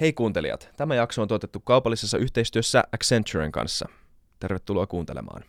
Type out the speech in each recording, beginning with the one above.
Hei kuuntelijat, tämä jakso on tuotettu kaupallisessa yhteistyössä Accenturen kanssa. Tervetuloa kuuntelemaan.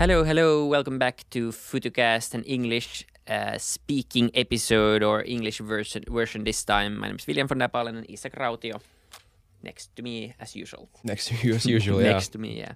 Hello, hello, welcome back to FutuCast, an English uh, speaking episode or English version, version this time. My name is William von der Palen and Isaac Rautio. Next to me, as usual. Next to you as usual, yeah. Next to me, yeah.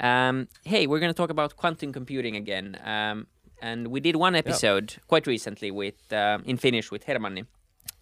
Um, hey, we're going to talk about quantum computing again. Um, and we did one episode yep. quite recently with uh, in Finnish with Hermanni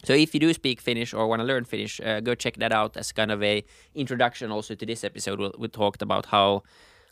so if you do speak Finnish or want to learn Finnish, uh, go check that out as kind of a introduction also to this episode. we we talked about how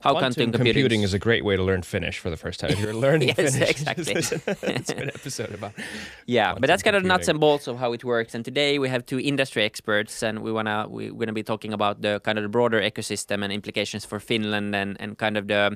how quantum, quantum computing is a great way to learn Finnish for the first time. If you're learning yes, Finnish, exactly. it's an episode about. Yeah, but that's kind of nuts and bolts of how it works. And today we have two industry experts, and we wanna we're gonna be talking about the kind of the broader ecosystem and implications for Finland and and kind of the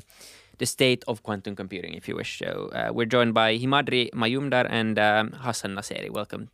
the state of quantum computing, if you wish. So uh, we're joined by Himadri Majumdar and um, Hassan Naseri. Welcome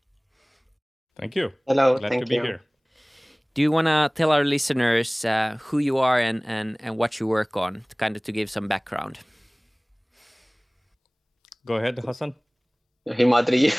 Thank you. Hello. Glad thank to be you. here. Do you want to tell our listeners uh, who you are and, and, and what you work on, to kind of to give some background? Go ahead, Hassan. Himadri,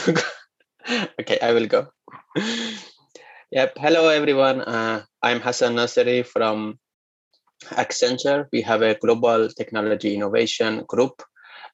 okay, I will go. yep. Hello, everyone. Uh, I'm Hassan Naseri from Accenture. We have a global technology innovation group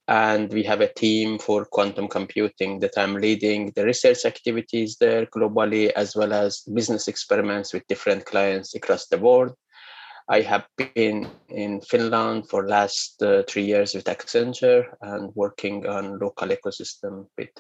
and we have a team for quantum computing that I'm leading the research activities there globally, as well as business experiments with different clients across the world. I have been in Finland for last uh, three years with Accenture and working on local ecosystem with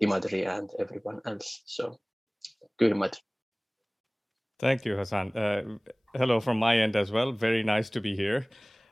Himadri and everyone else. So, good much. Thank you, Hassan. Uh, hello from my end as well. Very nice to be here.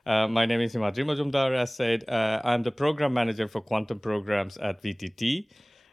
Uh, my name is Himadri Majumdar. As said, uh, I'm the program manager for quantum programs at VTT.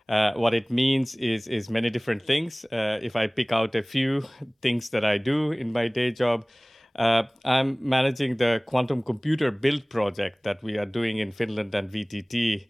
Uh, what it means is is many different things. Uh, if I pick out a few things that I do in my day job, uh, I'm managing the quantum computer build project that we are doing in Finland and VTT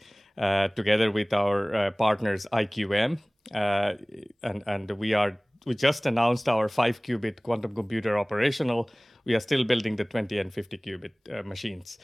together with our partners IQM, and and we are we just announced our five qubit quantum computer operational we are still building the 20 and 50 qubit uh, machines.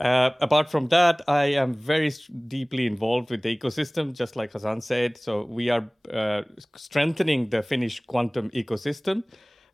Uh, apart from that, I am very deeply involved with the ecosystem, just like Hassan said. So we are uh, strengthening the Finnish quantum ecosystem,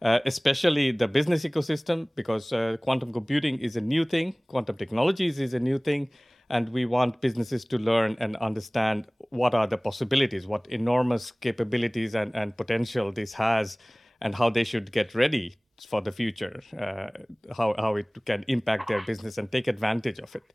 uh, especially the business ecosystem, because uh, quantum computing is a new thing, quantum technologies is a new thing, and we want businesses to learn and understand what are the possibilities, what enormous capabilities and, and potential this has, and how they should get ready for the future, uh, how how it can impact their business and take advantage of it.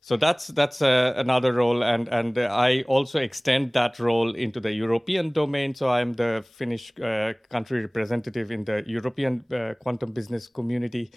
So that's that's uh, another role, and and I also extend that role into the European domain. So I'm the Finnish uh, country representative in the European uh, quantum business community,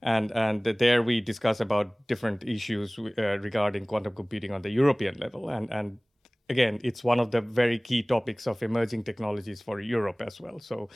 and and there we discuss about different issues uh, regarding quantum computing on the European level, and and again, it's one of the very key topics of emerging technologies for Europe as well. So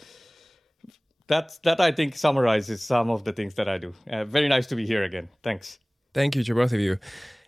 that's that I think summarizes some of the things that I do. Uh, very nice to be here again. Thanks. Thank you to both of you.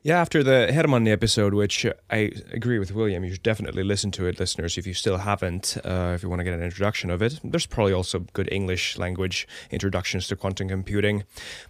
Yeah, after the Hermanni episode, which I agree with William, you should definitely listen to it, listeners, if you still haven't, uh, if you want to get an introduction of it. There's probably also good English language introductions to quantum computing.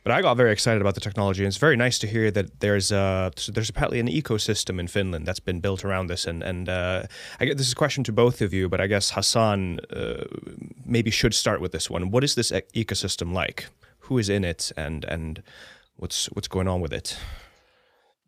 But I got very excited about the technology, and it's very nice to hear that there's a, so there's apparently an ecosystem in Finland that's been built around this. And, and uh, I get this is a question to both of you, but I guess Hassan uh, maybe should start with this one. What is this ecosystem like? Who is in it, and and what's what's going on with it?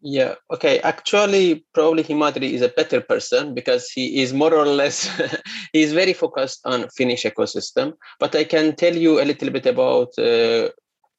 Yeah, okay. Actually, probably Himadri is a better person because he is more or less he is very focused on Finnish ecosystem. But I can tell you a little bit about uh,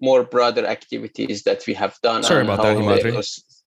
more broader activities that we have done. Sorry about that, Himadri.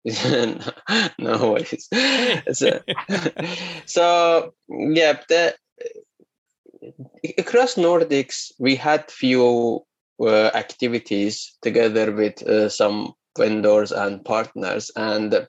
no worries. so, so, yeah, the, across Nordics we had few uh, activities together with uh, some vendors and partners. And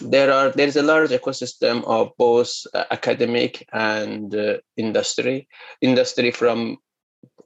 there are there is a large ecosystem of both uh, academic and uh, industry industry from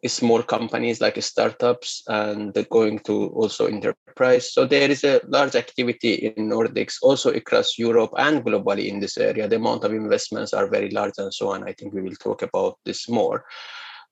small companies like startups and going to also enterprise. So there is a large activity in nordics also across europe and globally in this area. The amount of investments are very large and so on. I think we will talk about this more.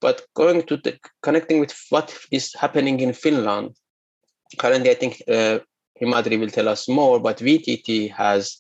But going to the connecting with what is happening in finland currently, I think uh, Himadri will tell us more, but VTT has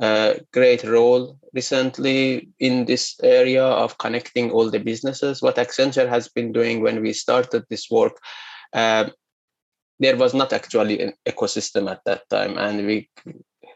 a great role recently in this area of connecting all the businesses. What Accenture has been doing when we started this work, uh, there was not actually an ecosystem at that time, and we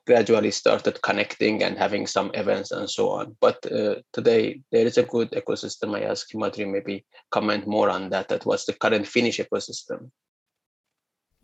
gradually started connecting and having some events and so on. But uh, today there is a good ecosystem. I ask Himadri maybe comment more on that. That was the current Finnish ecosystem.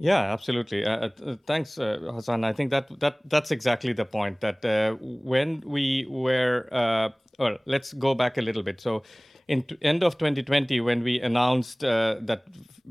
Yeah, absolutely. Uh, uh, thanks, uh, Hassan. I think that that that's exactly the point. That uh, when we were, uh, well, let's go back a little bit. So, in t- end of 2020, when we announced uh, that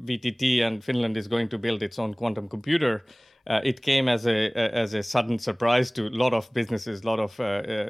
VTT and Finland is going to build its own quantum computer, it came as a, as a sudden surprise to a lot of businesses, a lot of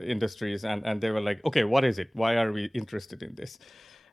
industries, and and they were like, okay, what is it? Why are we interested in this?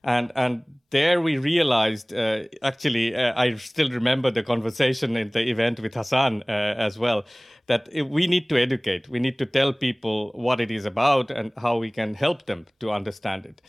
And and there we realized uh, actually uh, i still remember the conversation in the event with hassan uh, as well that we need to educate. We need to tell people what it is about and how we can help them to understand it.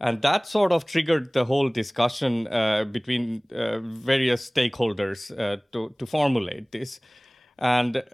And that sort of triggered the whole discussion uh, between uh, various stakeholders uh, to to formulate this. And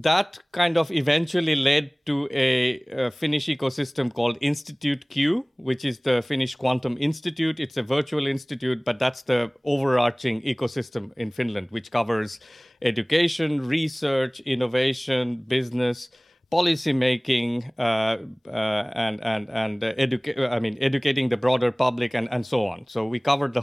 that kind of eventually led to a, a, Finnish ecosystem called Institute Q, which is the Finnish Quantum Institute. It's a virtual institute, but that's the overarching ecosystem in Finland, which covers education, research, innovation, business, policy making, uh, uh, and and and uh, educa- I mean educating the broader public and and so on. So we covered the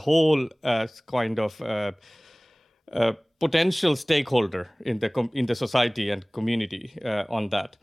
whole uh, kind of uh, uh, potential stakeholder in the com- in the society and community uh, on that.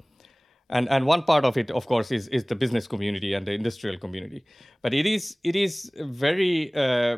And and one part of it, of course, is is the business community and the industrial community. But it is it is very uh,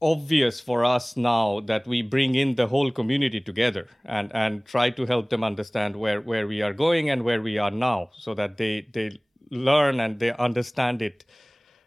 obvious for us now that we bring in the whole community together and and try to help them understand where where we are going and where we are now, so that they they learn and they understand it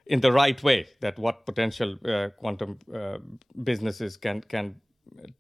in the right way that what potential uh, quantum uh, businesses can can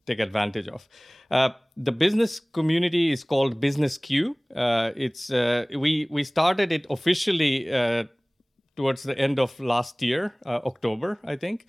take advantage of. Uh, the business community is called Business Q. Uh, it's uh, we we started it officially uh, towards the end of last year, uh, October, I think,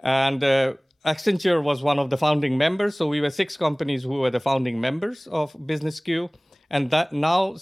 and. Uh, Accenture was one of the founding members, so we were six companies who were the founding members of Business Q and that now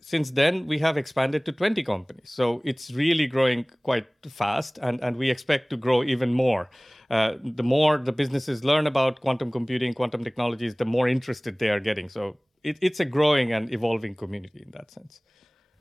since then we have expanded to 20 companies so it's really growing quite fast and, and we expect to grow even more uh, the more the businesses learn about quantum computing, quantum technologies, the more interested they are getting. So it, it's a growing and evolving community in that sense.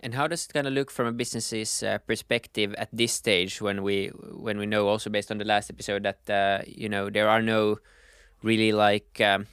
And how does it kind of look from a business's uh, perspective at this stage when we when we know also based on the last episode that uh, you know there are no really like um,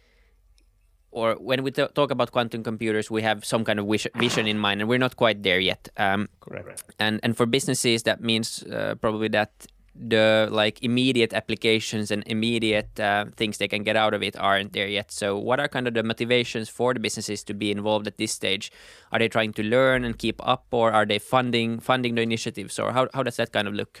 or when we talk about quantum computers, we have some kind of wish- vision in mind, and we're not quite there yet. Um, Correct. And and for businesses, that means uh, probably that the like immediate applications and immediate uh, things they can get out of it aren't there yet. So, what are kind of the motivations for the businesses to be involved at this stage? Are they trying to learn and keep up, or are they funding funding the initiatives, or how how does that kind of look?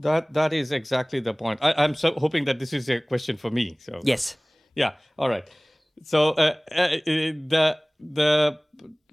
That that is exactly the point. I, am so hoping that this is a question for me. So yes, yeah, all right. So uh, uh, the the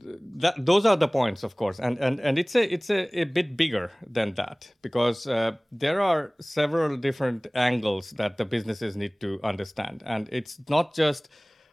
that those are the points of course. And and and it's a it's a, a bit bigger than that because uh, there are several different angles that the businesses need to understand. And it's not just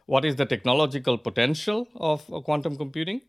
what is the technological potential of quantum computing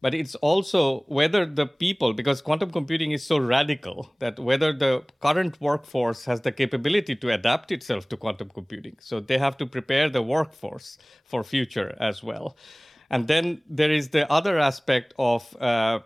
but it's also whether the people because quantum computing is so radical that whether the current workforce has the capability to adapt itself to quantum computing. So they have to prepare the workforce for future as well and then there is the other aspect of uh,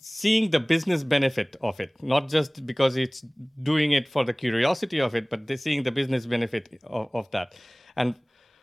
seeing the business benefit of it, not just because it's doing it for the curiosity of it, but seeing the business benefit of, of that. And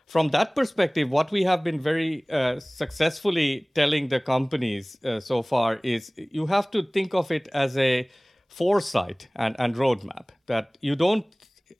from that perspective, what we have been very uh, successfully telling the companies uh, so far is you have to think of it as a foresight and, and roadmap that you don't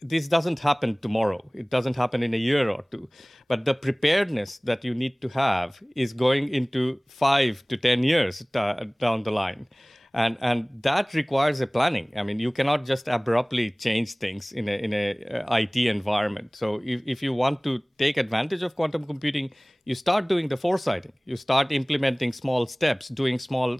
this doesn't happen tomorrow. It doesn't happen in a year or two. But the preparedness that you need to have is going into five to 10 years down the line. And, and that requires a planning. I mean, you cannot just abruptly change things in a, in a uh, IT environment. So if, if you want to take advantage of quantum computing, you start doing the foresighting. You start implementing small steps, doing small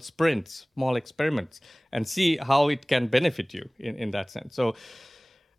sprints, small experiments, and see how it can benefit you in, in that sense. So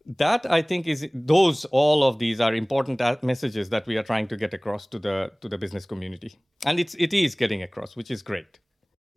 that I think is those all of these are important messages that we are trying to get across to the to the business community, and it's it is getting across, which is great.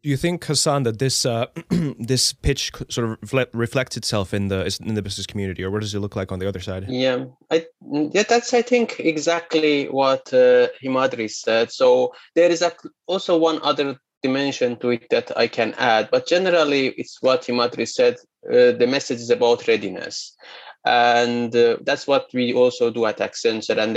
Do you think, Hassan, that this uh, this pitch sort of reflects itself in the in the business community, or what does it look like on the other side? Yeah, I, yeah, that's I think exactly what uh, Himadri said. So there is a, also one other dimension to it that I can add, but generally it's what Himadri said. Uh, the message is about readiness, and uh, that's what we also do at Accenture, and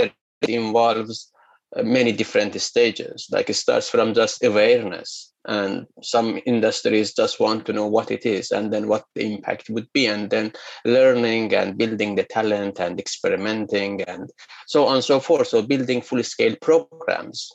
it involves uh, many different stages. Like it starts from just awareness and some industries just want to know what it is and then what the impact would be and then learning and building the talent and experimenting and so on and so forth so building full scale programs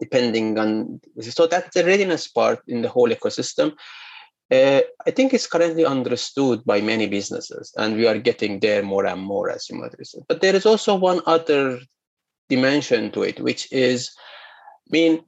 depending on so that's the readiness part in the whole ecosystem uh, i think it's currently understood by many businesses and we are getting there more and more as you might say but there is also one other dimension to it which is i mean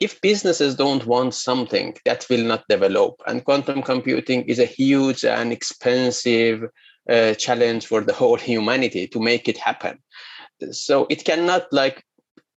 if businesses don't want something that will not develop and quantum computing is a huge and expensive uh, challenge for the whole humanity to make it happen. So it cannot like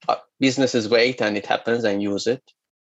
uh, businesses wait and it happens and use it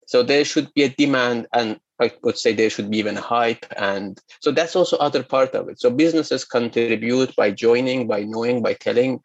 so there should be a demand and i would say there should be even hype and so that's also other part of it. So businesses contribute by joining by knowing by telling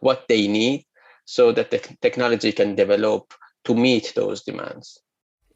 what they need so that the technology can develop to meet those demands.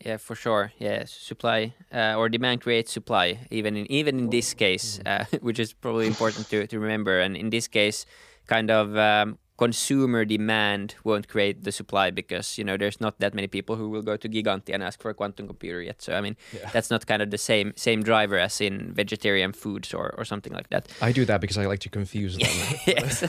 Yeah for sure. Yeah supply uh, or demand creates supply even in even in this case uh, which is probably important to, to remember. And in this case kind of um, consumer demand won't create the supply because you know there's not that many people who will go to Gigantti and ask for a quantum computer yet. So I mean yeah. that's not kind of the same same driver as in vegetarian foods or, or something like that. I do that because I like to confuse them. yes.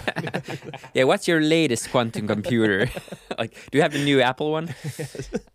yeah. What's your latest quantum computer? like, do you have the new Apple one?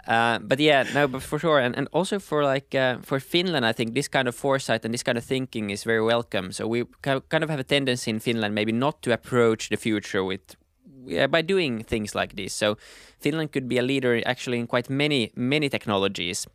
Uh, but yeah, no, but for sure, and and also for like uh, for Finland, I think this kind of foresight and this kind of thinking is very welcome. So we kind of have a tendency in Finland maybe not to approach the future with yeah, by doing things like this. So Finland could be a leader actually in quite many many technologies,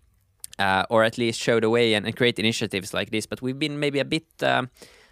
uh, or at least show the way and, and, create initiatives like this. But we've been maybe a bit. Um,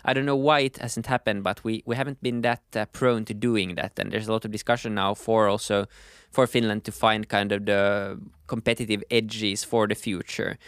I don't know why it hasn't happened, but we, we haven't been that uh, prone to doing that. And there's a lot of discussion now for also for Finland to find kind of the competitive edges for the future.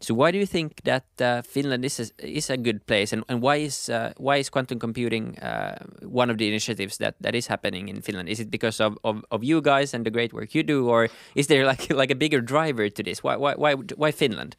So why do you think that uh, Finland is a, is a good place, and, and why is uh, why is quantum computing uh, one of the initiatives that, that is happening in Finland? Is it because of, of, of you guys and the great work you do, or is there like like a bigger driver to this? Why why why why Finland?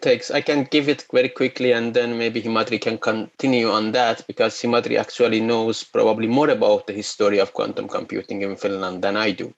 takes i can give it very quickly and then maybe himadri can continue on that because himadri actually knows probably more about the history of quantum computing in finland than i do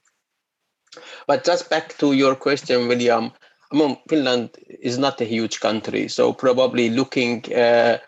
but just back to your question, William, I mean, Finland is not a huge country, so probably looking uh,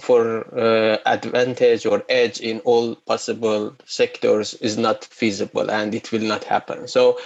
for uh, advantage or edge in all possible sectors is not feasible and it will not happen. So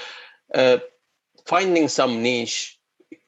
uh, finding some niche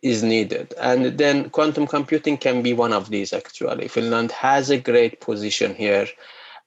is needed. And then quantum computing can be one of these actually. Finland has a great position here.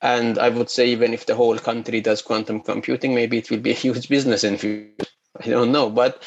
And I would say even if the whole country does quantum computing, maybe it will be a huge business in future. I don't know, but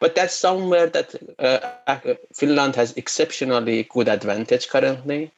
but that's somewhere that uh, Finland has exceptionally good advantage currently.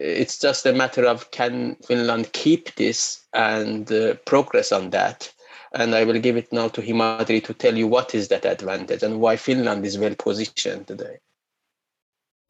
It's just a matter of can Finland keep this and uh, progress on that. And I will give it now to Himadri to tell you what is that advantage and why Finland is well positioned today.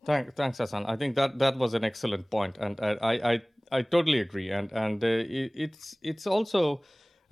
Thank, thanks, Hassan. I think that that was an excellent point, and I I, I totally agree. And and uh, it, it's it's also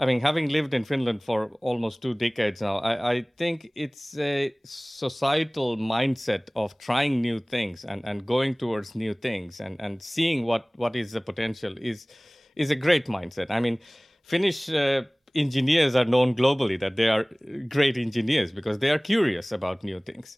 I mean, having lived in Finland for almost two decades now, I, I, think it's a societal mindset of trying new things and, and going towards new things and, and seeing what, what is the potential is is a great mindset. I mean, Finnish uh, engineers are known globally that they are great engineers because they are curious about new things.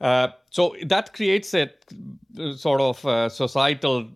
Uh, so that creates a sort of uh, societal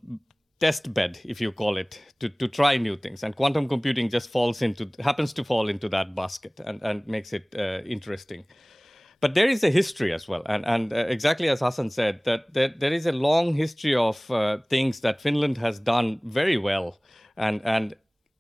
test bed, if you call it, to, to try new things. And quantum computing just falls into happens to fall into that basket and, and makes it uh, interesting. But there is a history as well, and and uh, exactly as Hassan said, that there, there is a long history of uh, things that Finland has done very well, and and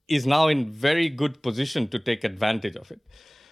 is now in very good position to take advantage of it.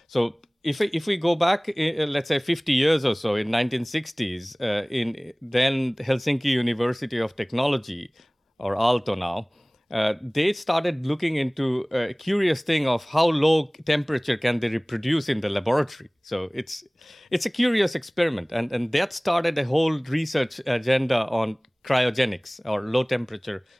So if we, if we go back, uh, let's say 50 years or so, in 1960s, uh, in then Helsinki University of Technology, or Aalto now, uh, they started looking into a curious thing of how low temperature can they reproduce in the laboratory. So it's it's a curious experiment, and and that started a whole research agenda on cryogenics or low temperature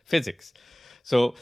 physics. So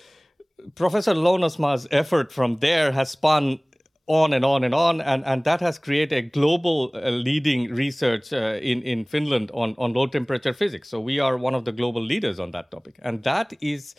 Professor Lounasmaa's effort from there has spun on and on and on, and, and that has created a global uh, leading research uh, in, in Finland on, on low temperature physics. So we are one of the global leaders on that topic. And that is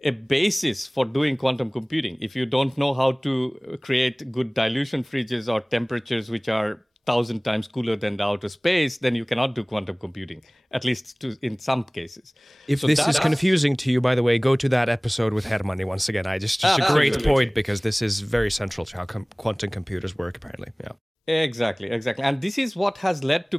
a basis for doing quantum computing. If you don't know how to create good dilution fridges or temperatures which are thousand times cooler than the outer space, then you cannot do quantum computing, at least to, in some cases. If so this is confusing to you, by the way, go to that episode with Hermanni once again. I just, just ah, a great absolutely. point because this is very central to how com- quantum computers work, apparently. Yeah. Exactly, exactly. And this is what has led to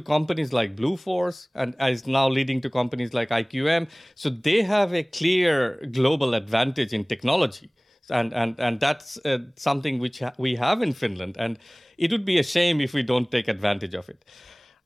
companies like Bluefors and is now leading to companies like IQM. So they have a clear global advantage in technology. And, and, and that's uh, something which ha- we have in Finland. And it would be a shame if we don't take advantage of it.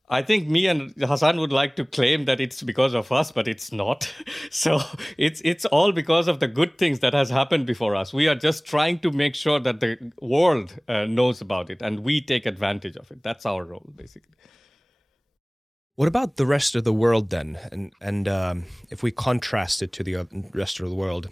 I think me and Hassan would like to claim that it's because of us, but it's not. So it's it's all because of the good things that has happened before us. We are just trying to make sure that the world uh, knows about it and we take advantage of it. That's our role, basically. What about the rest of the world then? And and um, if we contrast it to the rest of the world,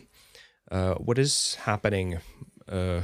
uh, what is happening? Uh,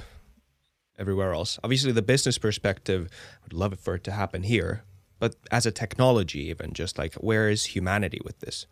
everywhere else. Obviously, the business perspective would love it for it to happen here, but as a technology, even just like where is humanity with this?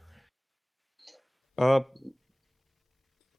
Uh,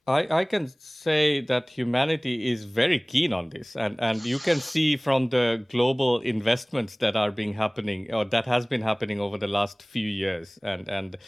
I, I can say that humanity is very keen on this, and, and you can see from the global investments that are being happening or that has been happening over the last few years, and and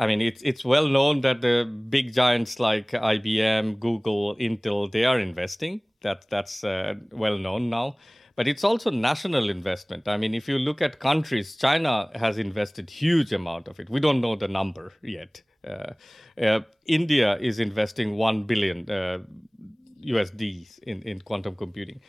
I mean it's it's well known that the big giants like IBM, Google, Intel they are investing, that that's uh, well known now. But it's also national investment. I mean, if you look at countries, China has invested huge amount of it. We don't know the number yet. Uh, uh, India is investing one billion USDs uh, in, in quantum computing.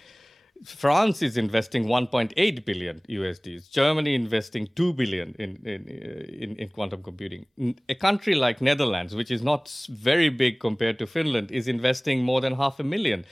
France is investing 1.8 billion USDs. Germany investing 2 billion in, in, in, in, quantum computing. A country like Netherlands, which is not very big compared to Finland, is investing more than half a million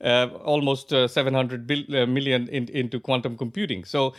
uh, almost uh, 700 bil- uh, million in, into quantum computing. So,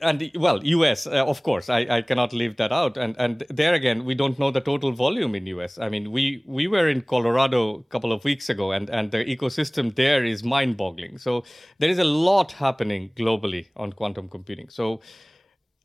and well, US, uh, of course, I, I cannot leave that out. And and there again, we don't know the total volume in US. I mean, we we were in Colorado a couple of weeks ago, and and the ecosystem there is mind-boggling. So there is a lot happening globally on quantum computing. So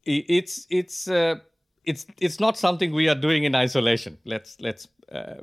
it's it's uh, it's it's not something we are doing in isolation. Let's let's uh,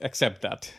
accept that.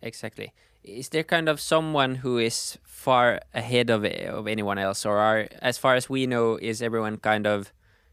Exactly. Is there kind of someone who is far ahead of of anyone else, or are, as far as we know, is everyone kind of,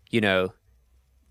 you know,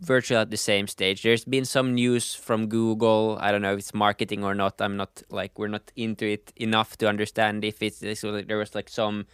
virtual at the same stage? There's been some news from Google. I don't know if it's marketing or not. I'm not like we're not into it enough to understand if it's this. there was like some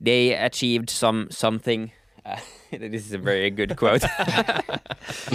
they achieved some something uh, this is a very good quote.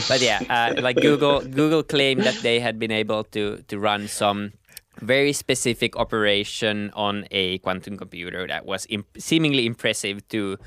but yeah, uh, like Google, Google claimed that they had been able to to run some very specific operation on a quantum computer that was imp- seemingly impressive to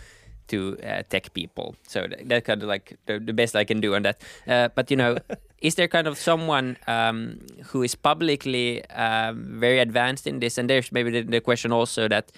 to uh, tech people. So that, that kind of like the, the, best I can do on that. Uh, but you know, is there kind of someone um, who is publicly um, very advanced in this? And there's maybe the, the question also that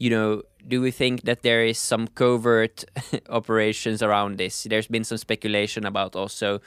you know, do we think that there is some covert operations around this? There's been some speculation about also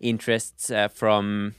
interests uh, from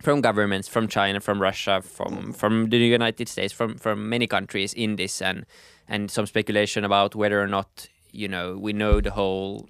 from governments, from China, from Russia, from from the United States, from from many countries in this, and and some speculation about whether or not you know we know the whole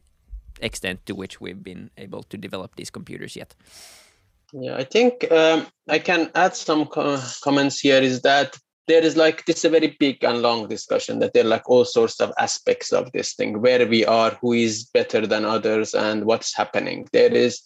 extent to which we've been able to develop these computers yet. Yeah, I think um, I can add some co- comments here. Is that there is like this is a very big and long discussion that there are like all sorts of aspects of this thing where we are who is better than others and what's happening there is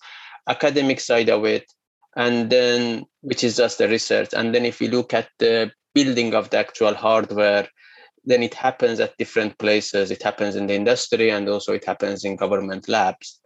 academic side of it and then which is just the research. And then if you look at the building of the actual hardware then it happens at different places. It happens in the industry and also it happens in government labs.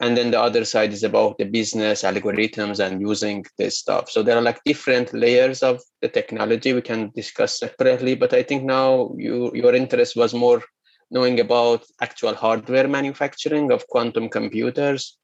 And then the other side is about the business algorithms and using this stuff. So there are like different layers of the technology we can discuss separately but i think now you your interest was more knowing about actual hardware manufacturing of quantum computers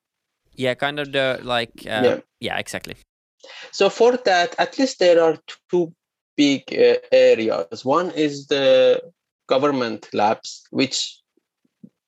yeah kind of the like uh, yeah. yeah exactly. So for that at least there are two big uh, areas. One is the government labs which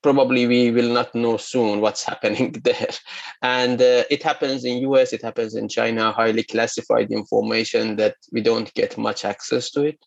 probably we will not know soon what's happening there. And uh, it happens in us it happens in china highly classified information that we don't get much access to it.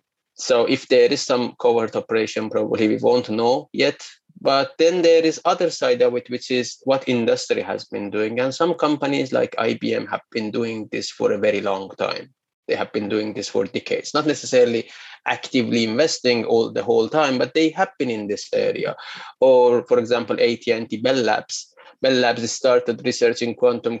So if there is some covert operation probably we won't know yet but then there is other side of it which is what industry has been doing. And some companies like ibm have been doing this for a very long time. They have been doing this for decades not necessarily actively investing all the whole time but they have been in this area. Or for example at&t bell labs. Bell labs started researching quantum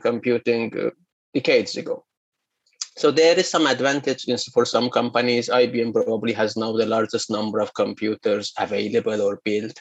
computing uh, decades ago so there is some advantage for some companies ibm probably has now the largest number of computers available or built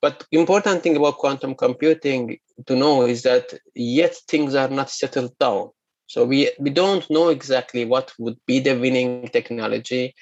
but important thing about quantum computing to know is that yet things are not settled down so we, we don't know exactly what would be the winning technology.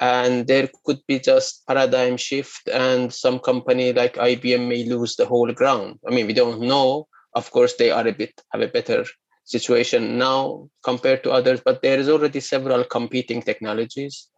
And there could be just paradigm shift and some company like IBM may lose the whole ground. I mean, we don't know. Of course, they are a bit have a better situation now compared to others, but there is already several competing technologies.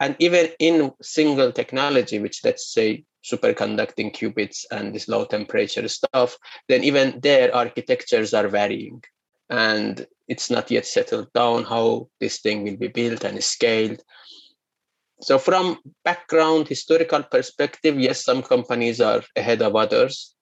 And even in single technology, which let's say superconducting qubits and this low temperature stuff, then even their architectures are varying. And it's not yet settled down how this thing will be built and scaled. So from background historical perspective, yes, some companies are ahead of others,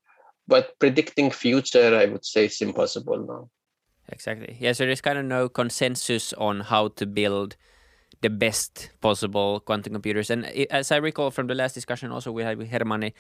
but predicting future, I would say, is impossible now. Exactly. Yeah. So there's kind of no consensus on how to build the best possible quantum computers. And as I recall from the last discussion, also we had with Hermanni,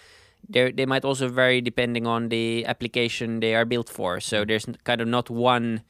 they they might also vary depending on the application they are built for. So mm-hmm. there's kind of not one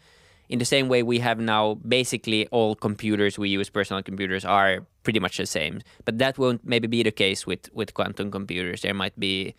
in the same way we have now basically all computers we use personal computers are pretty much the same but that won't maybe be the case with with quantum computers there might be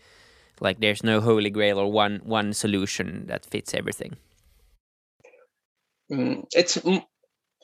like there's no holy grail or one one solution that fits everything Mm, it's mm,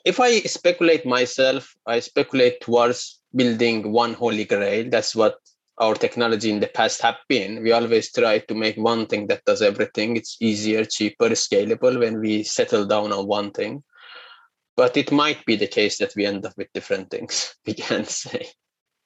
if i speculate myself i speculate towards building one holy grail that's what our technology in the past have been. We always try to make one thing that does everything. It's easier, cheaper, scalable when we settle down on one thing. But it might be the case that we end up with different things. We can't say.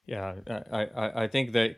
Yeah, I, I, I think the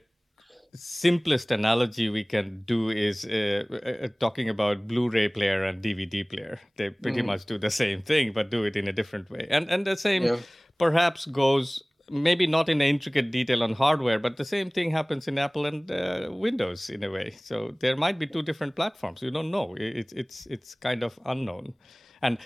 simplest analogy we can do is uh, uh, talking about Blu-ray player and DVD player. They pretty mm. much do the same thing, but do it in a different way. And and the same yeah. perhaps goes maybe not in intricate detail on hardware, but the same thing happens in Apple and uh, Windows in a way. So there might be two different platforms. You don't know. It's it's it's kind of unknown. And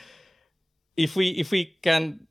if we if we can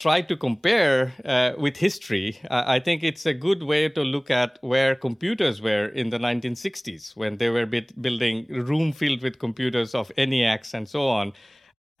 try to compare uh, with history, uh, I think it's a good way to look at where computers were in the 1960s when they were building room filled with computers of ENIACs and so on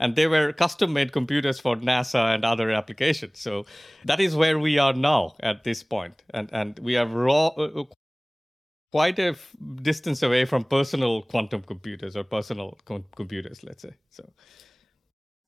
and they were custom made computers for NASA and other applications. So that is where we are now at this point, and and we are raw, uh, uh quite a f- distance away from personal quantum computers or personal com- computers, let's say. So.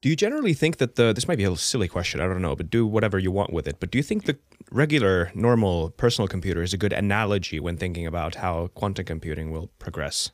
Do you generally think that the this might be a silly question, I don't know, but do whatever you want with it. But do you think the regular, normal personal computer is a good analogy when thinking about how quantum computing will progress?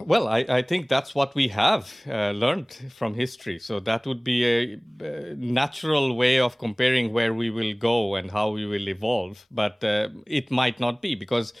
Well, I, I think that's what we have uh, learned from history. So that would be a, a, natural way of comparing where we will go and how we will evolve. But uh, it might not be because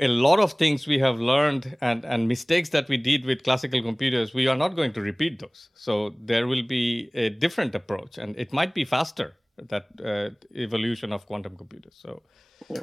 a lot of things we have learned and, and mistakes that we did with classical computers, we are not going to repeat those. So there will be a different approach and it might be faster, that uh, evolution of quantum computers. So, yeah.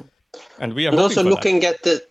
and we are also looking that. at the,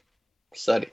sorry.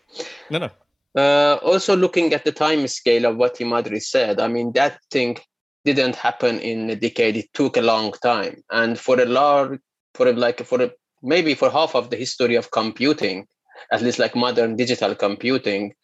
No, no. Uh, also looking at the time scale of what Himadri said, I mean, that thing didn't happen in a decade. It took a long time. And for a large, for a, like, for a, maybe for half of the history of computing, at least like modern digital computing,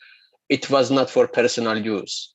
it was not for personal use.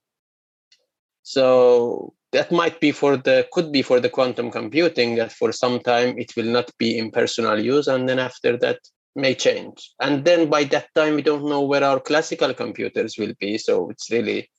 So that might be for the, could be for the quantum computing that for some time it will not be in personal use. And then after that, may change. And then by that time, we don't know where our classical computers will be. So it's really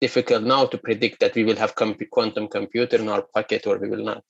difficult now to predict that we will have comp- quantum computer in our pocket or we will not.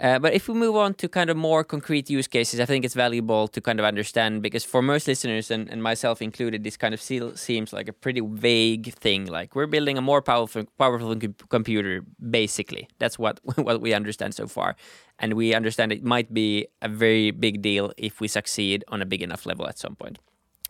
Uh, but if we move on to kind of more concrete use cases, I think it's valuable to kind of understand because for most listeners and, and myself included, this kind of seems like a pretty vague thing. Like we're building a more powerful, powerful computer, basically. That's what what we understand so far, and we understand it might be a very big deal if we succeed on a big enough level at some point.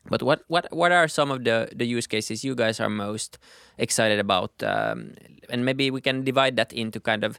But what what what are some of the the use cases you guys are most excited about? Um, and maybe we can divide that into kind of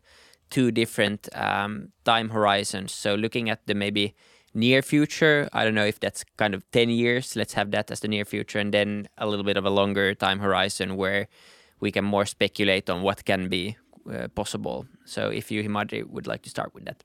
two different um, time horizons. So looking at the maybe near future, I don't know if that's kind of 10 years, let's have that as the near future, and then a little bit of a longer time horizon where we can more speculate on what can be uh, possible. So if you, Himadri, would like to start with that.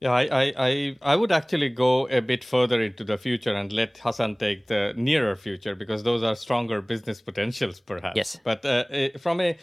Yeah, I, I, I would actually go a bit further into the future and let Hassan take the nearer future because those are stronger business potentials, perhaps. Yes. But uh, from a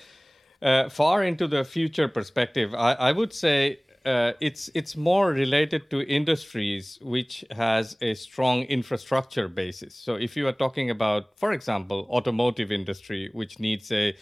uh, far into the future perspective, I, I would say uh, it's it's more related to industries which has a strong infrastructure basis. So if you are talking about, for example, automotive industry, which needs a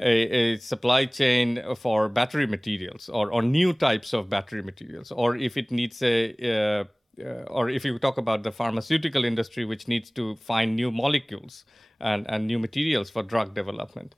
a, a, supply chain for battery materials or, or new types of battery materials, or if it needs a uh, uh, or if you talk about the pharmaceutical industry, which needs to find new molecules and, and new materials for drug development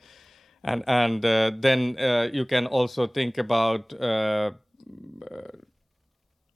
and and uh, then uh, you can also think about uh,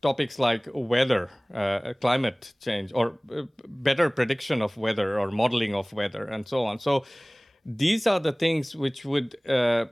topics like weather, uh, climate change, or uh, better prediction of weather or modeling of weather, and so on. So these are the things which would, uh,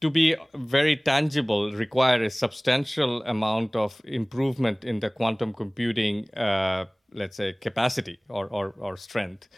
to be very tangible, require a substantial amount of improvement in the quantum computing, let's say, capacity or, or, or strength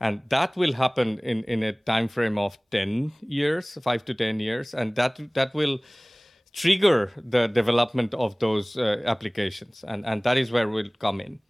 and that will happen in in a time frame of 10 years 5 to 10 years. And that that will trigger the development of those uh, applications. And and that is where we'll come in.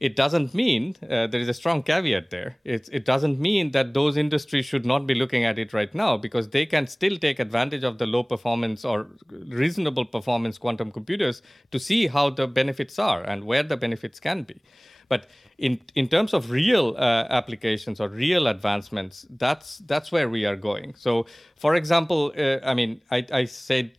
It doesn't mean uh, there is a strong caveat there. It, it doesn't mean that those industries should not be looking at it right now because they can still take advantage of the low performance or reasonable performance quantum computers to see how the benefits are and where the benefits can be but in in terms of real uh, applications or real advancements, that's that's where we are going. So, for example, uh, I mean, I, I said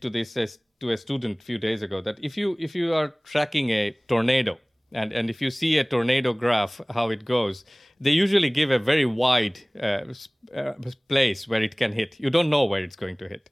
to this to a student a few days ago that if you if you are tracking a tornado and and if you see a tornado graph how it goes, they usually give a very wide uh, uh place where it can hit. You don't know where it's going to hit.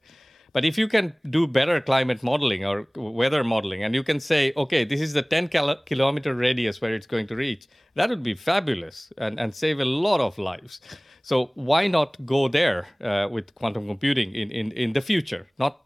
But if you can do better climate modeling or weather modeling, and you can say, okay, this is the 10 kilometer radius where it's going to reach, that would be fabulous and, and save a lot of lives. So why not go there uh, with quantum computing in, in, in the future? Not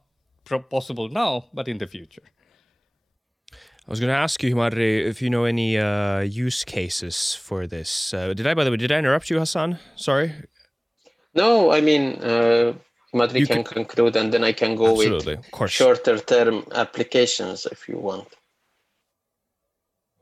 possible now, but in the future. I was going to ask you, Himadri, if you know any uh, use cases for this. Uh, did I, by the way, did I interrupt you, Hassan? Sorry. No, I mean, uh, Madri can, can, conclude, and then I can go Absolutely. with shorter term applications if you want.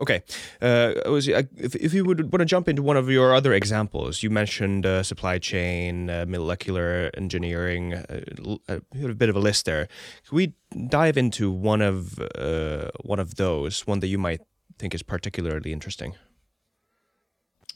Okay. Uh, was, uh, if, if you would want to jump into one of your other examples, you mentioned uh, supply chain, uh, molecular engineering, uh, a bit of a list there. Can we dive into one of uh, one of those, one that you might think is particularly interesting?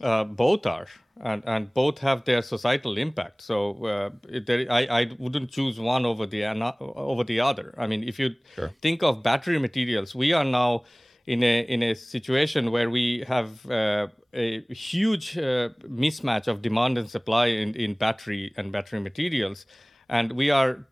Uh, both are, and and both have their societal impact. So uh, there, I I wouldn't choose one over the over the other. I mean, if you sure. think of battery materials, we are now in a in a situation where we have uh, a huge uh, mismatch of demand and supply in, in battery and battery materials, and we are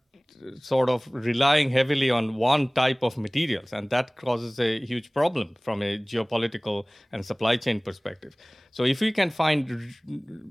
sort of relying heavily on one type of materials, and that causes a huge problem from a geopolitical and supply chain perspective. So, if we can find,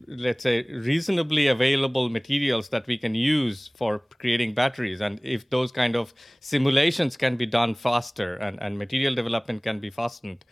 let's say, reasonably available materials that we can use for creating batteries, and if those kind of simulations can be done faster and, and material development can be fastened,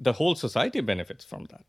the whole society benefits from that.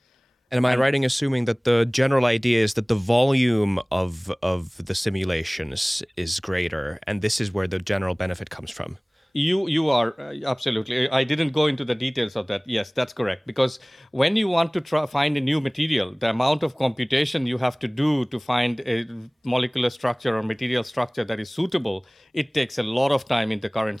And am I right in assuming that the general idea is that the volume of of the simulations is greater, and this is where the general benefit comes from? You you are uh, absolutely. I didn't go into the details of that. Yes, that's correct. Because when you want to try, find a new material, the amount of computation you have to do to find a molecular structure or material structure that is suitable, it takes a lot of time in the current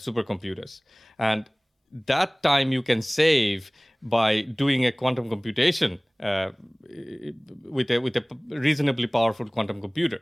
supercomputers. And that time you can save by doing a quantum computation uh, with a with a reasonably powerful quantum computer.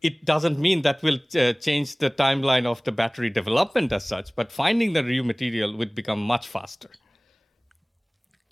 It doesn't mean that will uh, change the timeline of the battery development as such, but finding the new material would become much faster.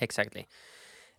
Exactly.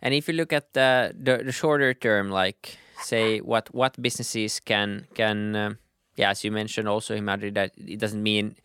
And if you look at the, the, the shorter term, like say what what businesses can can uh, yeah, as you mentioned also Himadri, that it doesn't mean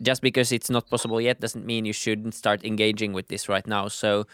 just because it's not possible yet doesn't mean you shouldn't start engaging with this right now. So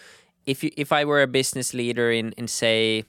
if you, if I were a business leader in in say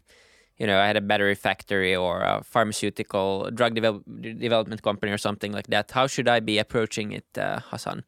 you know, I had a battery factory or a pharmaceutical drug develop, development company or something like that. How should I be approaching it, uh, Hassan?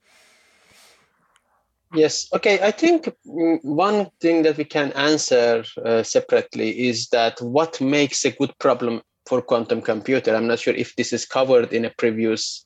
Yes. Okay. I think one thing that we can answer uh, separately is that what makes a good problem for quantum computer. I'm not sure if this is covered in a previous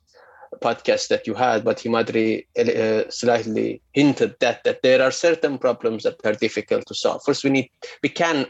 podcast that you had, but Himadri uh, slightly hinted that that there are certain problems that are difficult to solve. First, we need we can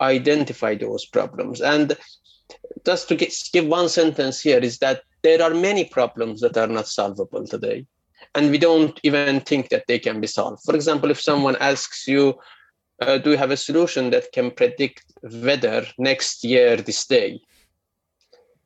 identify those problems, and just to get, give one sentence here is that there are many problems that are not solvable today and we don't even think that they can be solved. For example, if someone asks you, uh, do you have a solution that can predict weather next year this day?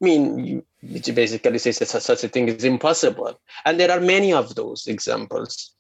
Mean, it basically says that such a thing is impossible. And there are many of those examples.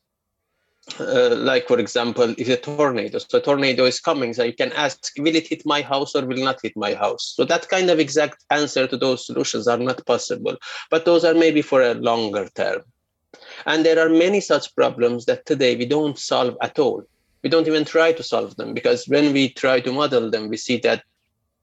Uh, like, for example, if a tornado, so a tornado is coming, so you can ask, will it hit my house or will not hit my house? So that kind of exact answer to those solutions are not possible, but those are maybe for a longer term. And there are many such problems that today we don't solve at all. We don't even try to solve them because when we try to model them, we see that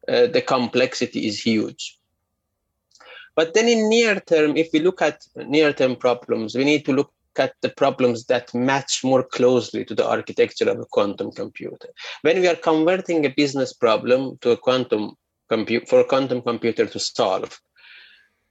uh, the complexity is huge. But then in near term, if we look at near term problems, we need to look at the problems that match more closely to the architecture of a quantum computer. When we are converting a business problem to a quantum compute for a quantum computer to solve,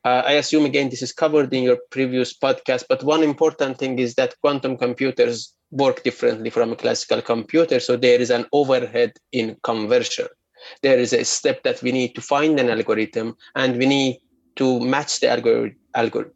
uh, I assume again this is covered in your previous podcast, but one important thing is that quantum computers work differently from a classical computer. So there is an overhead in conversion. There is a step that we need to find an algorithm and we need to match the algorithm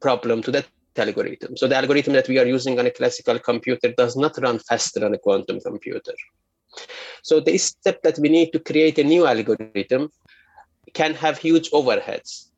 problem to that algorithm. So the algorithm that we are using on a classical computer does not run faster on a quantum computer. So this step that we need to create a new algorithm can have huge overheads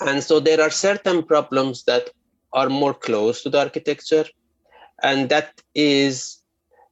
and so there are certain problems that are more close to the architecture, and that is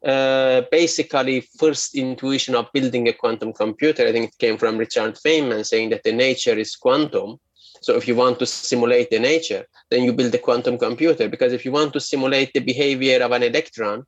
uh, basically first intuition of building a quantum computer. I think it came from Richard Feynman saying that the nature is quantum. So if you want to simulate the nature, then you build a quantum computer. Because if you want to simulate the behavior of an electron,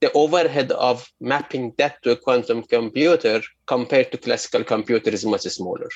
the overhead of mapping that to a quantum computer compared to classical computer is much smaller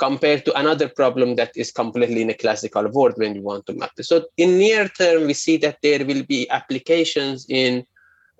compared to another problem that is completely in a classical world when you want to map this. So in near term, we see that there will be applications in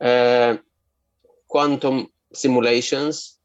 uh, quantum simulations.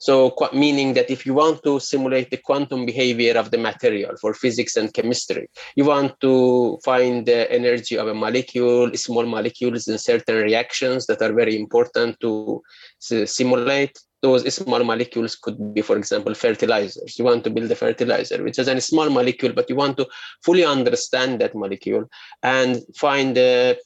So meaning that if you want to simulate the quantum behavior of the material for physics and chemistry, you want to find the energy of a molecule, small molecules in certain reactions that are very important to simulate those small molecules could be, for example, fertilizers. You want to build a fertilizer, which is a small molecule, but you want to fully understand that molecule and find a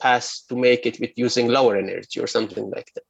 path to make it with using lower energy or something like that.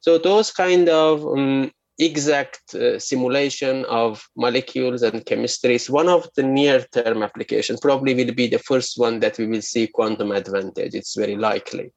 So those kind of um, exact uh, simulation of molecules and chemistry is one of the near-term applications. Probably will be the first one that we will see quantum advantage. It's very likely.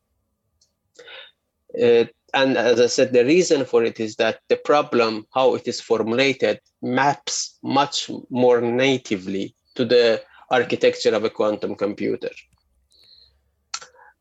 Uh, and as I said, the reason for it is that the problem, how it is formulated, maps much more natively to the architecture of a quantum computer.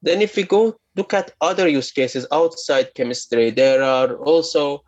Then, if we go look at other use cases outside chemistry, there are also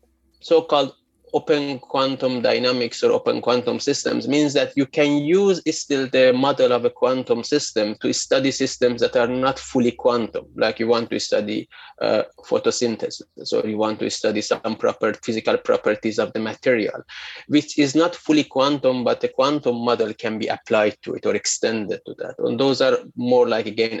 mm, so called open quantum dynamics or open quantum systems means that you can use still the model of a quantum system to study systems that are not fully quantum like you want to study uh, photosynthesis. Or you want to study some proper physical properties of the material which is not fully quantum but the quantum model can be applied to it or extended to that. And those are more like again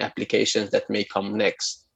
applications that may come next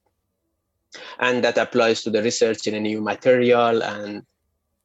and that applies to the research in a new material and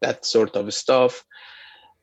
that sort of stuff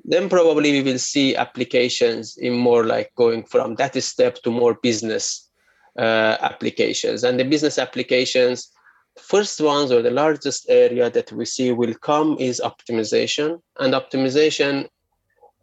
then probably we will see applications in more like going from that step to more business uh, applications. And the business applications, first ones or the largest area that we see will come is optimization. And optimization,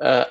uh,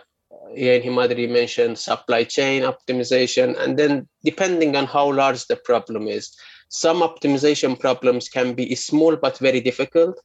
Ian Himadri mentioned supply chain optimization. And then depending on how large the problem is, some optimization problems can be small but very difficult.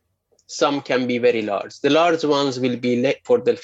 Some can be very large. The large ones will be late for the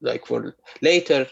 like for later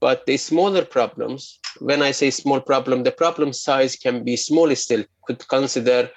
but the smaller problems when i say small problem the problem size can be small still could consider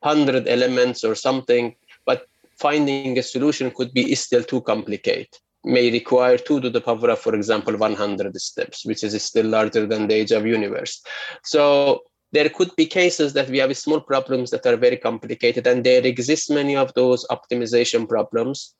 100 elements or something but finding a solution could be still too complicated may require 2 to the power of for example 100 steps which is still larger than the age of universe so there could be cases that we have small problems that are very complicated and there exist many of those optimization problems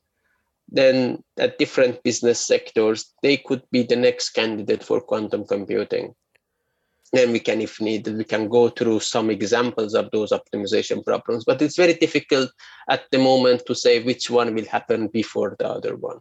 then at different business sectors, they could be the next candidate for quantum computing. Then we can, if needed, we can go through some examples of those optimization problems. But it's very difficult at the moment to say which one will happen before the other one.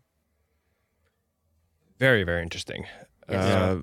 Very, very interesting. Yes. Uh,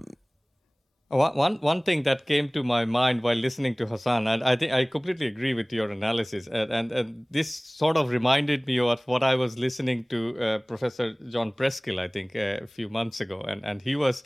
one, one thing that came to my mind while listening to Hassan, and I think I completely agree with your analysis, and, and, and this sort of reminded me of what I was listening to uh, Professor John Preskill, I think, uh, a few months ago, and, and he was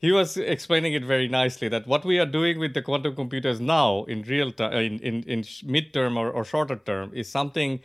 he was explaining it very nicely that what we are doing with the quantum computers now in real time, in, in, in midterm or, or shorter term, is something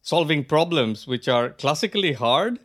solving problems which are classically hard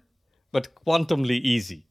but quantumly easy.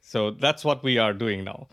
So that's what we are doing now.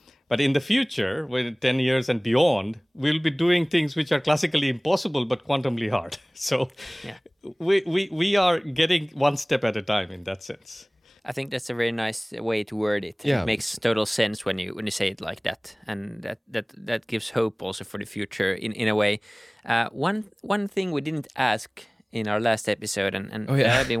But in the future, with 10 years and beyond, we'll be doing things which are classically impossible but quantumly hard. So yeah. we, we, we are getting one step at a time in that sense. I think that's a very nice way to word it. Yeah. It makes total sense when you when you say it like that, and that that that gives hope also for the future in in a way. Uh, one one thing we didn't ask in our last episode, and, and oh, yeah. I've been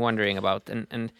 wondering about, and and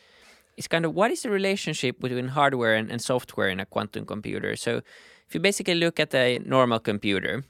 is kind of what is the relationship between hardware and, and software in a quantum computer. So if you basically look at a normal computer,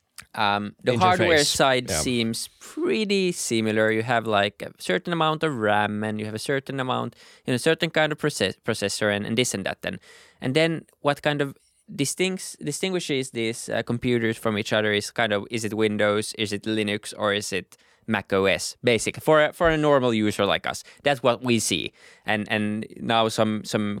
um, the Interface. hardware side yeah. seems pretty similar. You have like a certain amount of RAM and you have a certain amount, you know, certain kind of process, processor and, and this and that. Then, and then what kind of distinguishes distinguishes these uh, computers from each other is kind of is it Windows, is it Linux, or is it Mac OS, basic for a, for a normal user like us. That's what we see. And and now some some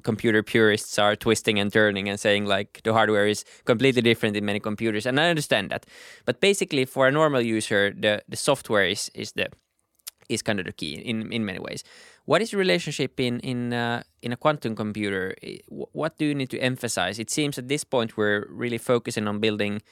computer purists are twisting and turning and saying like the hardware is completely different in many computers, and I understand that. But basically, for a normal user, the the software is is the is kind of the key in in many ways. What is the relationship in in uh, in a quantum computer? What do you need to emphasize? It seems at this point we're really focusing on building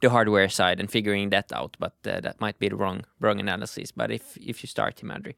the hardware side and figuring that out. But uh, that might be the wrong wrong analysis. But if if you start, Himadri.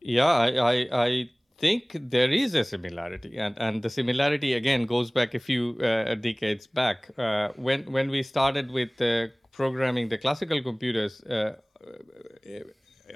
Yeah, I, I, I think there is a similarity, and and the similarity again goes back a few uh, decades back uh, when when we started with uh, programming the classical computers. Uh,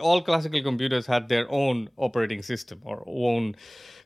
all classical computers had their own operating system or own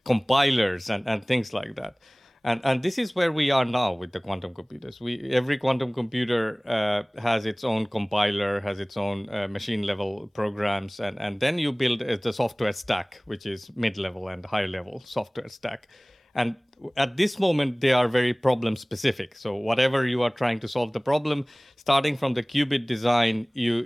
compilers and, and things like that and and this is where we are now with the quantum computers. We every quantum computer uh, has its own compiler has its own uh, machine level programs and and then you build uh, the software stack which is mid level and high level software stack. And at this moment they are very problem specific so whatever you are trying to solve the problem starting from the qubit design you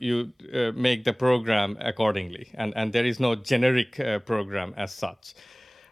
you uh, make the program accordingly. And and there is no generic uh, program as such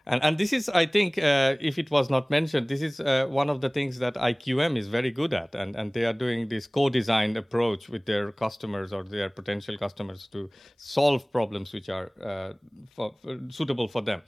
and and this is i think uh, if it was not mentioned this is uh, one of the things that iqm is very good at. And and they are doing this co-designed approach with their customers or their potential customers to solve problems which are uh, for, for, suitable for them.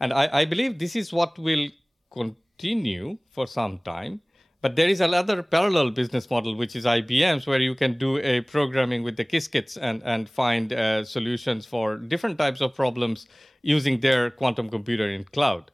And I, I believe this is what will continue for some time but there is another parallel business model, which is IBM's, where you can do a programming with the Qiskits and, and find uh, solutions for different types of problems using their quantum computer in cloud.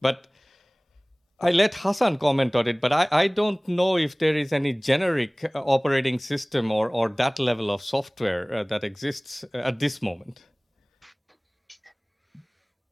But I let Hassan comment on it, but I, I don't know if there is any generic uh, operating system or, or that level of software uh, that exists uh, at this moment.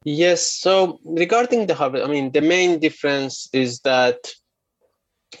Yes. So regarding the hardware, I mean, the main difference is that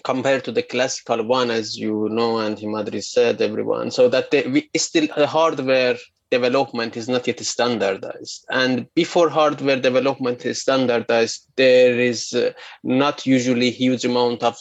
compared to the classical one, as you know, and Himadri said, everyone, so that the, we still the hardware development is not yet standardized. And before hardware development is standardized, there is uh, not usually huge amount of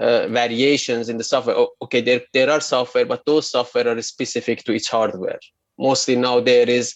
uh, variations in the software. Oh, okay, there, there are software, but those software are specific to each hardware. Mostly now there is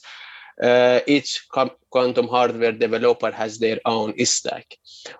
uh, each quantum hardware developer has their own stack.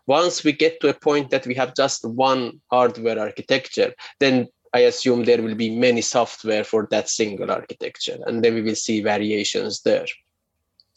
Once we get to a point that we have just one hardware architecture, then I assume there will be many software for that single architecture, and then we will see variations there.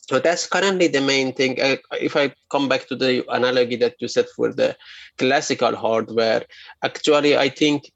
So that's currently the main thing. if I come back to the analogy that you said for the classical hardware, actually, I think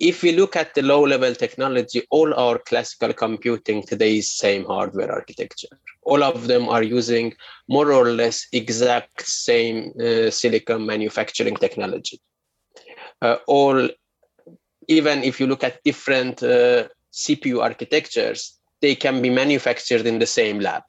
if we look at the low level technology, all our classical computing today is same hardware architecture. All of them are using more or less exact same uh, silicon manufacturing technology. Uh, all, even if you look at different uh, CPU architectures, they can be manufactured in the same lab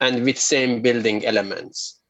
and with same building elements.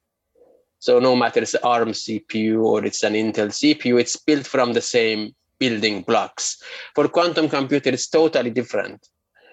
So no matter it's an ARM CPU or it's an Intel CPU, it's built from the same building blocks. For quantum computer, it's totally different.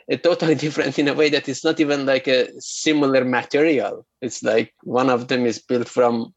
It's totally different in a way that it's not even like a similar material. It's like one of them is built from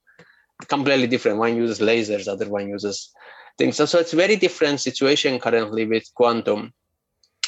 completely different. One uses lasers, other one uses things. So, so it's very different situation currently with quantum.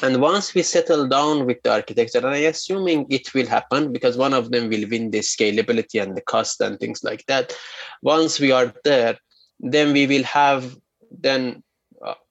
And once we settle down with the architecture, and I'm assuming it will happen because one of them will win the scalability and the cost and things like that. Once we are there, then we will have then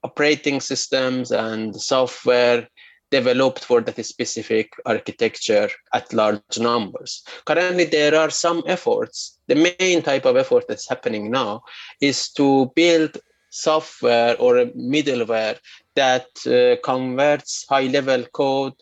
operating systems and software developed for that specific architecture at large numbers. Currently, there are some efforts. The main type of effort that's happening now is to build software or middleware that uh, converts high level code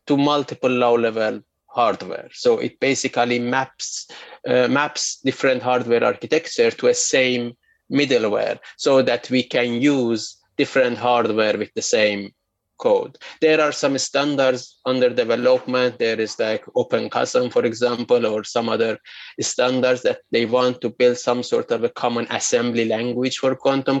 to multiple low level hardware. So it basically maps uh, maps different hardware architecture to a same middleware so that we can use different hardware with the same code. There are some standards under development. There is like OpenQASM, for example, or some other standards that they want to build some sort of a common assembly language for quantum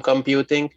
computing.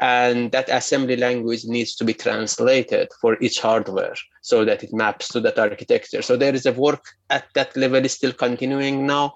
And that assembly language needs to be translated for each hardware so that it maps to that architecture. So there is a work at that level is still continuing now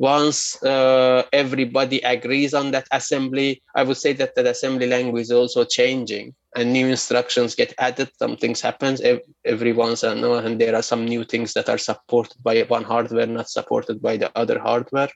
once uh, everybody agrees on that assembly, I would say that that assembly language is also changing and new instructions get added. Some things happens every once in a while, and there are some new things that are supported by one hardware, not supported by the other hardware.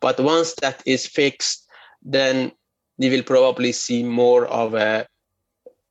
But once that is fixed, then we will probably see more of a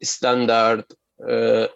standard uh,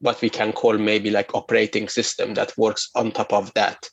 what we can call maybe like operating system that works on top of that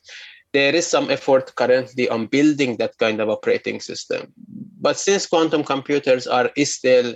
there is some effort currently on building that kind of operating system. But since quantum computers are still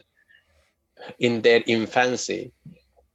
in their infancy,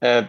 uh,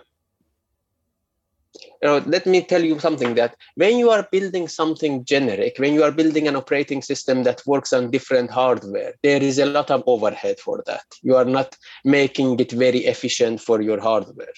you know, let me tell you something that when you are building something generic, when you are building an operating system that works on different hardware, there is a lot of overhead for that. You are not making it very efficient for your hardware.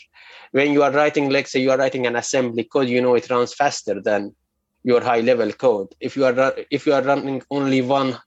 When you are writing, let's say you are writing an assembly code, you know it runs faster than your high level code. If you are if you are running only one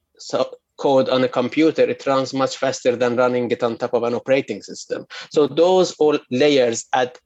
code on a computer, it runs much faster than running it on top of an operating system. So those all layers add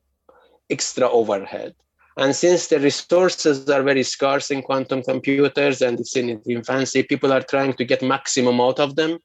extra overhead. And since the resources are very scarce in quantum computers and it's in infancy, people are trying to get maximum out of them.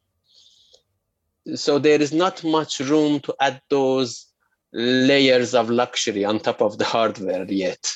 So there is not much room to add those layers of luxury on top of the hardware yet.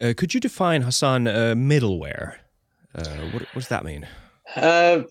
Uh, could you define Hassan uh, middleware? Uh, what, what, does that mean? Uh,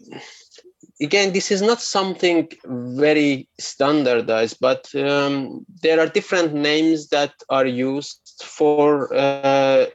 again, this is not something very standardized, but um, there are different names that are used for uh,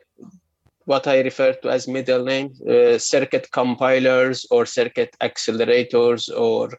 what I refer to as middle names, uh, circuit compilers or circuit accelerators, or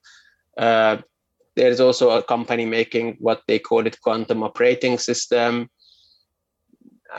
there's also a company making what they call it quantum operating system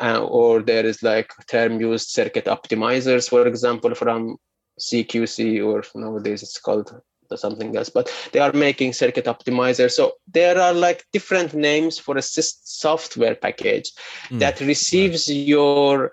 uh, or there is like term used circuit optimizers, for example, from CQC, or nowadays it's called something else, but they are making circuit optimizers. So there are like different names for a software package mm, that receives right. your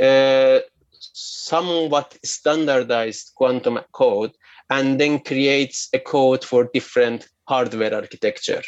uh, somewhat standardized quantum code and then creates a code for different hardware architecture.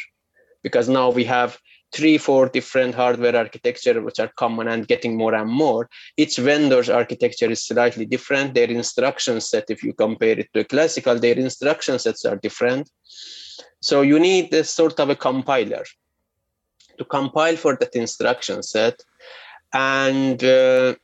Because now we have three, four different hardware architecture, which are common and getting more and more. Each vendor's architecture is slightly different. Their instruction set, if you compare it to a classical, their instruction sets are different. So you need a sort of a compiler to compile for that instruction set. And uh,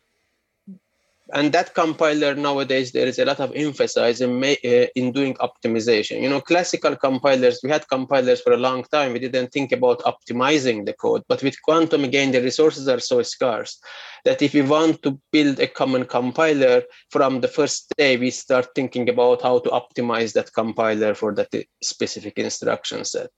and that compiler nowadays there is a lot of emphasis in, uh, in doing optimization. You know classical compilers we had compilers for a long time. We didn't think about optimizing the code. But with quantum again the resources are so scarce that if we want to build a common compiler from the first day we start thinking about how to optimize that compiler for that specific instruction set.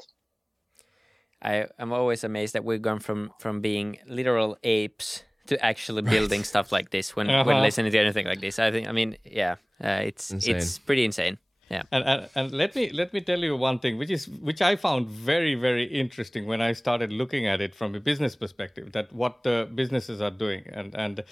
I, i'm always amazed that we've gone from from being literal apes to actually building right. stuff like this when uh-huh. when listening to anything like this. I think I mean yeah, uh, it's insane. it's pretty insane. Yeah. And, and and let me let me tell you one thing which is which I found very very interesting when I started looking at it from a business perspective that what the businesses are doing and and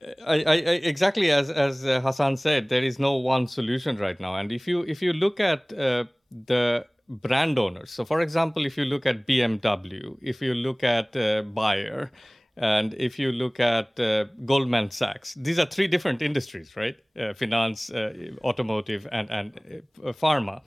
uh, I, I, exactly as as uh, Hassan said, there is no one solution right now. And if you if you look at uh, the brand owners, so for example, if you look at BMW, if you look at uh, Bayer, and if you look at uh, Goldman Sachs, these are three different industries, right? Uh, finance, uh, automotive, and, and uh, pharma.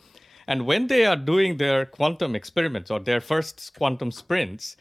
And when they are doing their quantum experiments or their first quantum sprints,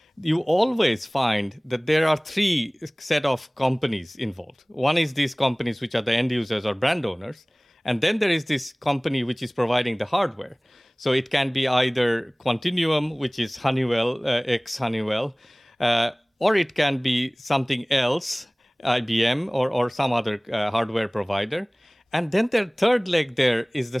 you always find that there are three set of companies involved. One is these companies which are the end users or brand owners, and then there is this company which is providing the hardware. So it can be either Quantinuum, which is Honeywell, uh, ex Honeywell, uh, or it can be something else, IBM or, or some other uh, hardware provider. And then their third leg there is the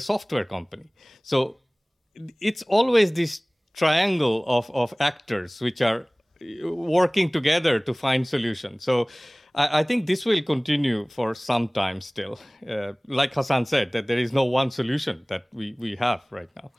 software company. So it's always this triangle of, of actors which are uh, working together to find solutions. So I, I think this will continue for some time still. Uh, like Hassan said, that there is no one solution that we, we have right now.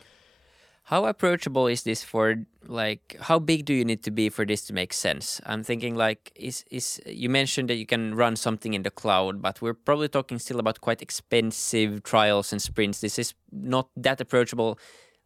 How approachable is this for like how big do you need to be for this to make sense? I'm thinking like is is you mentioned that you can run something in the cloud, but we're probably talking still about quite expensive trials and sprints. This is not that approachable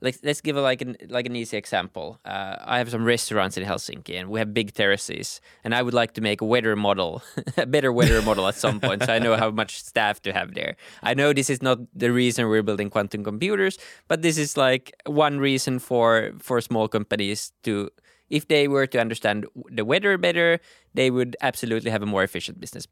like let's give a, like an like an easy example. Uh, I have some restaurants in Helsinki, and we have big terraces. And I would like to make a weather model, a better weather model at some point, so I know how much staff to have there. I know this is not the reason we're building quantum computers, but this is like one reason for for small companies to, if they were to understand the weather better, they would absolutely have a more efficient business.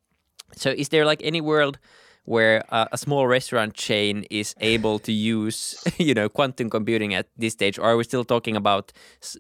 So, is there like any world? Where uh, a small restaurant chain is able to use you know quantum computing at this stage or are we still talking about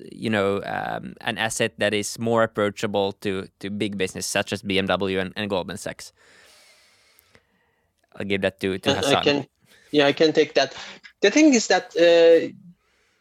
you know um, an asset that is more approachable to to big business such as BMW and, and Goldman Sachs I'll give that to, to Hassan. I can, yeah, I can take that. The thing is that uh,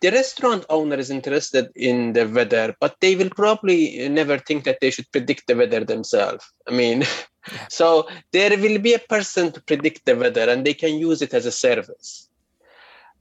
the restaurant owner is interested in the weather, but they will probably never think that they should predict the weather themselves. I mean, so there will be a person to predict the weather and they can use it as a service.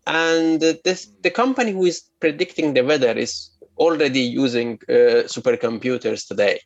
And this, the company who is predicting the weather is already using uh, supercomputers today.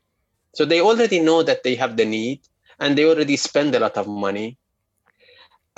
So they already know that they have the need and they already spend a lot of money.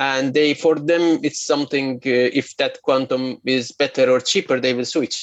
And they, for them, it's something, uh, if that quantum is better or cheaper, they will switch.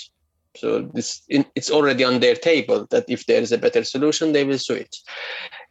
So this, it's already on their table that if there is a better solution, they will switch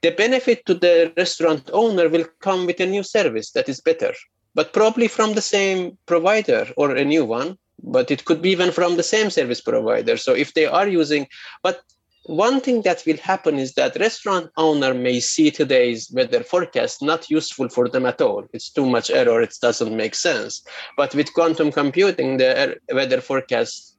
the benefit to the restaurant owner will come with a new service that is better, but probably from the same provider or a new one. But it could be even from the same service provider. So if they are using, but one thing that will happen is that restaurant owner may see today's weather forecast not useful for them at all. It's too much error. It doesn't make sense. But with quantum computing, the weather forecast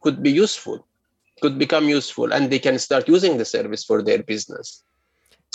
could be useful, could become useful, and they can start using the service for their business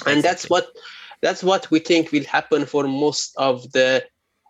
and that's what that's what we think will happen for most of the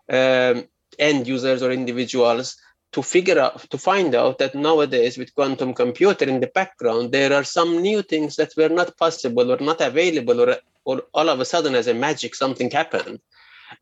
um, end users or individuals to figure out to find out that nowadays with quantum computer in the background there are some new things that were not possible or not available or, or all of a sudden as a magic something happened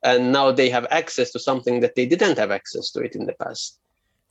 and now they have access to something that they didn't have access to it in the past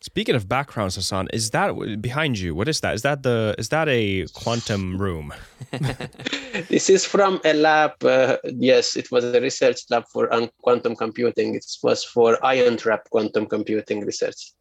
Speaking of backgrounds, Hassan, is that behind you? What is that? Is that the is that a quantum room? this is from a lab. Uh, yes, it was a research lab for quantum computing. It was for ion trap quantum computing research.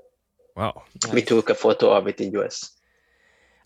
Wow! We took a photo of it in US.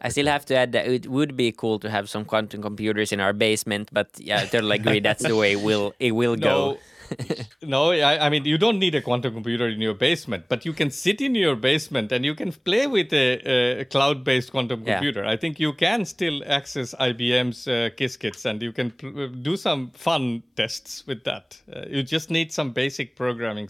I still have to add that it would be cool to have some quantum computers in our basement, but yeah, I totally agree. That's the way it will it will no, go. no, I, I, mean you don't need a quantum computer in your basement, but you can sit in your basement and you can play with a, a cloud-based quantum Yeah. computer. I think you can still access IBM's uh, Qiskits and you can pl- do some fun tests with that. Uh, you just need some basic programming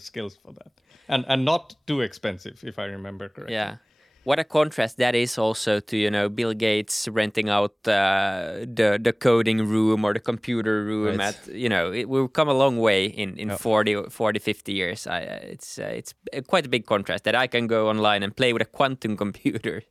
skills for that, and and not too expensive, if I remember correctly. Yeah. What a contrast that is also to you know Bill Gates renting out uh, the the coding room or the computer room Right. at you know it, we've come a long way in in 40, 40 50 years I, it's uh, it's quite a big contrast that I can go online and play with a quantum computer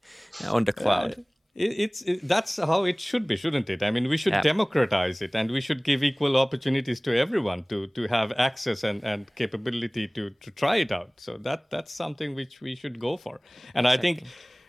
on the cloud It, it's it, that's how it should be, shouldn't it? I mean, we should Yeah. democratize it, and we should give equal opportunities to everyone to to have access and, and capability to to try it out. So that that's something which we should go for. And I think.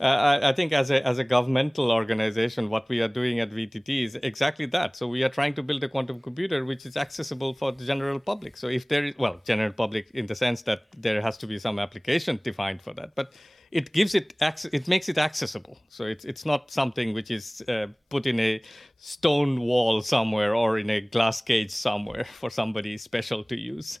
Uh, I, I think as a as a governmental organization, what we are doing at VTT is exactly that. So we are trying to build a quantum computer which is accessible for the general public. So if there is well, general public in the sense that there has to be some application defined for that, but it gives it access it makes it accessible so it's it's not something which is uh, put in a stone wall somewhere or in a glass cage somewhere for somebody special to use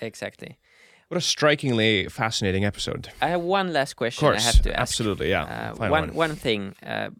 exactly What a strikingly fascinating episode. I have one last Of question I course, have to ask absolutely, yeah. Uh, Final one one. one thing. Uh,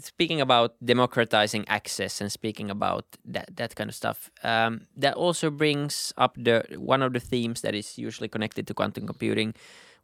speaking about democratizing access and speaking about that that kind of stuff, um, that also brings up the one of the themes that is usually connected to quantum computing,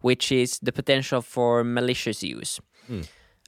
which is the potential for malicious use.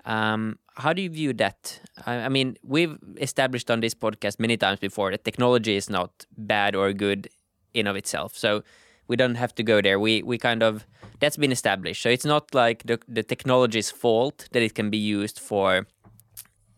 Um, how do you view that? I, I mean, we've established on this podcast many times before that technology is not bad or good in of itself. So we don't have to go there. We we kind of that's been established. So it's not like the the technology's fault that it can be used for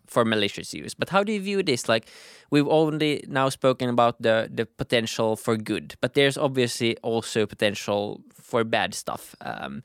for malicious use. But how do you view this? Like we've only now spoken about the the potential for good, but there's obviously also potential for bad stuff. Um,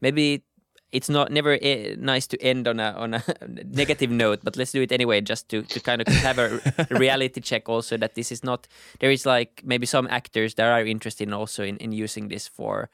maybe it's not never eh, nice to end on a on a negative note, but let's do it anyway, just to to kind of have a reality check also that this is not there is like maybe some actors that are interested in also in, in using this for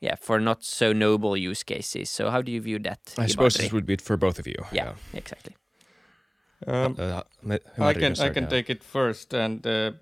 yeah for not so noble use cases. So how do you view that? I suppose this would be for both of you. yeah, exactly. Um, Uh, Ma- I can I can yeah. take it first, and uh,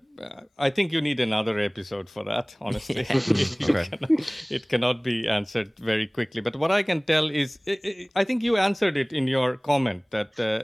I think you need another episode for that. Honestly, You Okay. cannot- it cannot be answered very quickly. But what I can tell is, I- think you answered it in your comment that uh,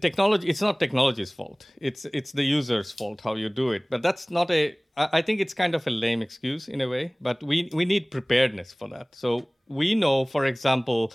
technology. It's not technology's fault. It's it's the user's fault how you do it. But that's not a. I I think it's kind of a lame excuse in a way. But we we need preparedness for that. So we know, for example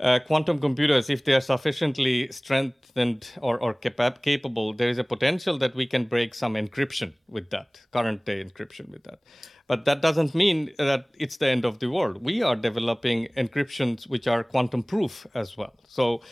uh, quantum computers, if they are sufficiently strengthened or, or capa- capable, there is a potential that we can break some encryption with that, current day encryption with that. But that doesn't mean that it's the end of the world. We are developing encryptions which are quantum proof as well. So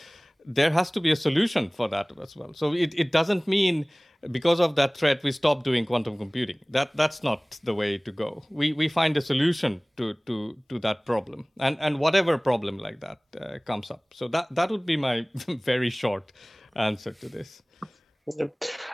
there has to be a solution for that as well. So it, it doesn't mean because of that threat we stop doing quantum computing. That that's not the way to go. We we find a solution to to to that problem, and and whatever problem like that uh, comes up. So that that would be my very short answer to this.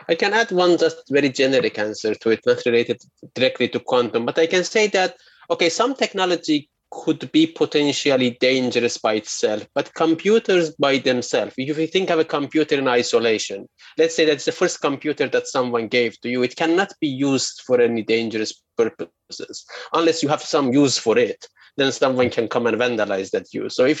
I can add one just very generic answer to it, not related directly to quantum, but I can say that okay, some technology could be potentially dangerous by itself, but computers by themselves, if you think of a computer in isolation, let's say that's the first computer that someone gave to you, it cannot be used for any dangerous purposes unless you have some use for it. Then someone can come and vandalize that use. So if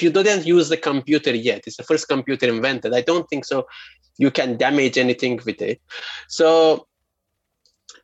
you didn't use the computer yet, it's the first computer invented. I don't think so. You can damage anything with it. So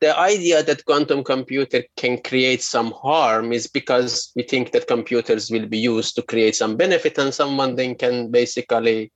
the idea that quantum computer can create some harm is because we think that computers will be used to create some benefit and someone then can basically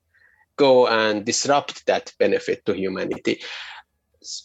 go and disrupt that benefit to humanity.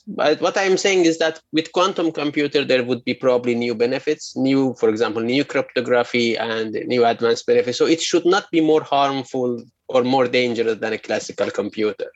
But what i'm saying is that with quantum computer there would be probably new benefits new for example new cryptography and new advanced benefits. So it should not be more harmful or more dangerous than a classical computer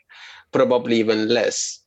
probably even less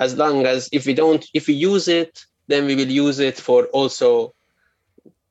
as long as if we don't if we use it then we will use it for also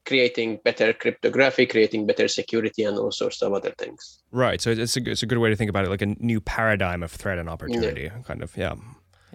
creating better cryptography creating better security and all sorts of other things Right. So it's a, it's a good way to think about it, like a new paradigm of threat and opportunity, kind of. Yeah.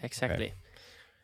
Exactly.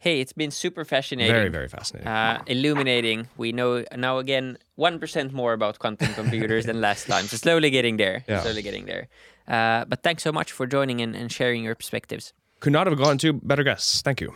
Hey, it's been super fascinating. Very, very fascinating. Uh, illuminating. We know now again 1% more about quantum computers than last time. So slowly getting there. Yeah. Slowly getting there. Uh, but thanks so much for joining and, and sharing your perspectives. Could not have gone to better guests. Thank you.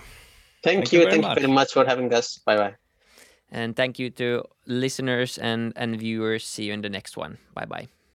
Thank, Thank you. you thank much. you very much for having us. Bye bye. And thank you to listeners and, and viewers. See you in the next one. Bye bye.